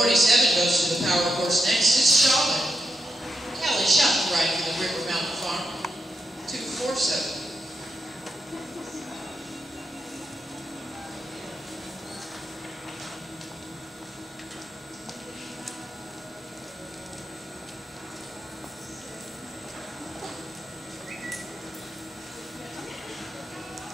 47 goes to the power course next. It's Shaamen. Schott the right for the River Mountain Farm. 247.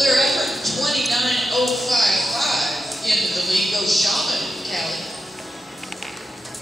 Clear effort, 29.055. Into the lead goes Shaamen, Callie.